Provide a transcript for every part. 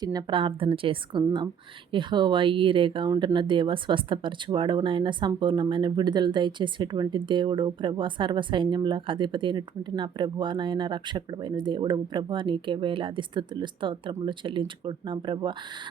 చిన్న ప్రార్థన చేసుకుందాం. యెహోవా ఈరేగా ఉంటున్న దేవ స్వస్థపరచువాడవు నాయన. సంపూర్ణమైన విడుదల దయచేసేటువంటి దేవుడు ప్రభు సర్వ సైన్యంలో అధిపతి అయినటువంటి నా ప్రభు నాయన రక్షకుడు అయిన దేవుడు ప్రభు నీకే వేలాది స్థుతులు స్తోత్రములు చెల్లించుకుంటున్నాం ప్రభు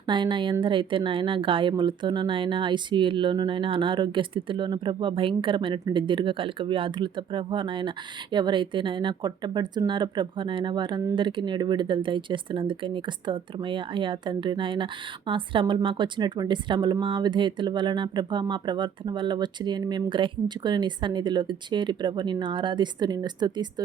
నాయన ఎందరైతే నాయన గాయములతోనూ నాయన ఐసీయూల్లోనూ నాయన అనారోగ్య స్థితిలోనూ ప్రభు భయంకరమైనటువంటి దీర్ఘకాలిక వ్యాధులతో ప్రభు నాయన ఎవరైతే నాయన కొట్టబడుతున్నారో ప్రభు నాయన వారందరికీ నేడు విడుదల దయచేస్తున్నందుకే నీకు స్తోత్రమయ్యా. అయ్యా తండ్రి నాయన మా శ్రమలు మాకు వచ్చినటువంటి శ్రమలు మా విధేయతల వలన ప్రభ మా ప్రవర్తన వల్ల వచ్చినాయి అని మేము గ్రహించుకొని నీ సన్నిధిలోకి చేరి ప్రభ నిన్ను ఆరాధిస్తూ నిన్ను స్థుతిస్తూ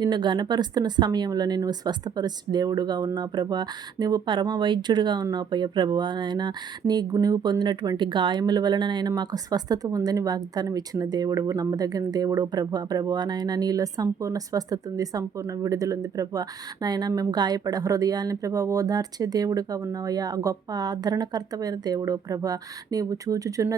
నిన్ను గనపరుస్తున్న సమయంలో నేను స్వస్థపరుచు దేవుడుగా ఉన్నావు ప్రభా. నువ్వు పరమ వైద్యుడిగా ఉన్నావు పయ్య ప్రభు నాయన. నీ నువ్వు పొందినటువంటి గాయముల వలన నాయన మాకు స్వస్థత ఉందని వాగ్దానం ఇచ్చిన దేవుడు నమ్మదగిన దేవుడు ప్రభు ప్రభు నాయన. నీలో సంపూర్ణ స్వస్థత ఉంది సంపూర్ణ విడుదల ఉంది ప్రభు నాయన. మేము గాయపడ హృదయాన్ని ప్రభా ఓదార్చే దేవుడు దేవుడుగా ఉన్నావయ్యా. గొప్ప ఆదరణకర్తమైన దేవుడు ప్రభా. నీవు చూచుచున్న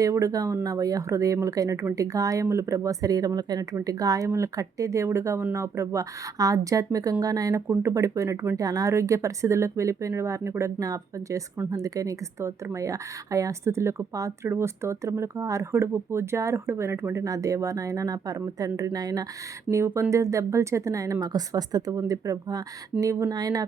దేవుడుగా ఉన్నావయ్యా. హృదయములకైనటువంటి గాయములు ప్రభా. శరీరములకైనటువంటి గాయములు కట్టే దేవుడుగా ఉన్నావు ప్రభా. ఆధ్యాత్మికంగా నాయన కుంటుపడిపోయినటువంటి అనారోగ్య పరిస్థితుల్లోకి వెళ్ళిపోయిన వారిని కూడా జ్ఞాపకం చేసుకుంటున్నందుకే నీకు స్తోత్రమయ్యా. అయా స్థుతులకు పాత్రుడు స్తోత్రములకు అర్హుడు పూజార్హుడు అయినటువంటి నా దేవా నాయన నా పరమ తండ్రి నాయన. నీవు పొందే దెబ్బల చేత నాయన మాకు స్వస్థత ఉంది ప్రభా. నీవు నాయన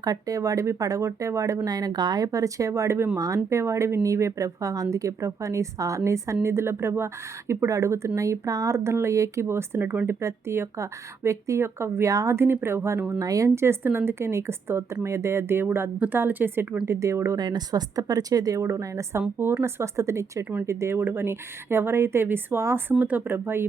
కట్టేవాడివి పడగొట్టేవాడివి నాయన గాయపరిచేవాడివి మాన్పేవాడివి నీవే ప్రభా. అందుకే ప్రభా నీ సా నీ సన్నిధిలో ప్రభా ఇప్పుడు అడుగుతున్న ఈ ప్రార్థనలో ఏకీభవిస్తున్నటువంటి ప్రతి ఒక్క వ్యక్తి యొక్క వ్యాధిని ప్రభా నువ్వు నయం చేస్తున్నందుకే నీకు స్తోత్రమయ్యే దే దేవుడు అద్భుతాలు చేసేటువంటి దేవుడు నాయన స్వస్థపరిచే దేవుడు నాయన సంపూర్ణ స్వస్థతనిచ్చేటువంటి దేవుడు అని ఎవరైతే విశ్వాసముతో ప్రభ ఈ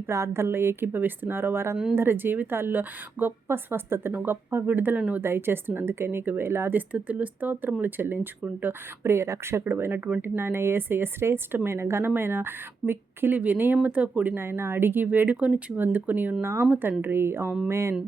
ప్రార్థనలో ఏకీభవిస్తున్నారో వారందరి జీవితాల్లో గొప్ప స్వస్థతను గొప్ప విడుదలను దయచేస్తున్నందుకే నీకు వేలాది స్థుతులు స్తోత్రములు చెల్లి ప్రియ రక్షకుడు అయినటువంటి నాయన ఏసయ శ్రేష్టమైన ఘనమైన మిక్కిలి వినయముతో కూడిన ఆయన అడిగి వేడుకొని అందుకుని ఉన్నాము తండ్రి. ఆమెన్.